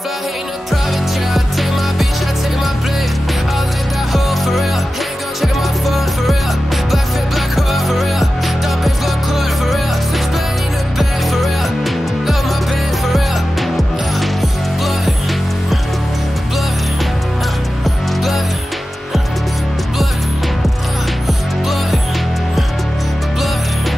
Fly in a private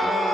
Fly.